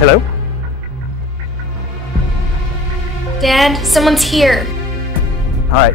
Hello? Dad, someone's here. All right.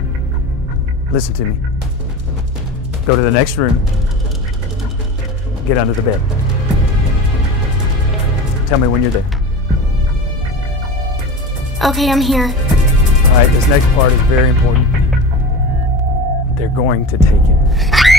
Listen to me. Go to the next room. Get under the bed. Tell me when you're there. Okay, I'm here. All right, this next part is very important. They're going to take it.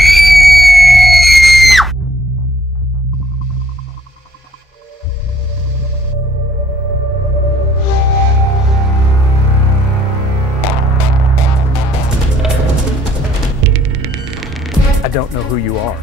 I don't know who you are.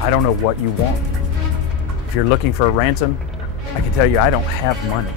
I don't know what you want. If you're looking for a ransom, I can tell you I don't have money.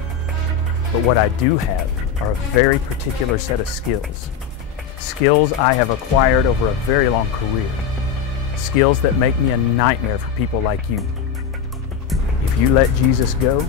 But what I do have are a very particular set of skills. Skills I have acquired over a very long career. Skills that make me a nightmare for people like you. If you let Jesus go,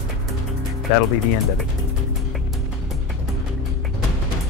that'll be the end of it.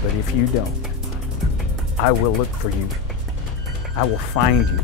But if you don't, I will look for you. I will find you.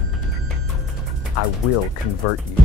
I will convert you.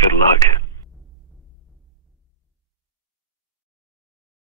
Good luck.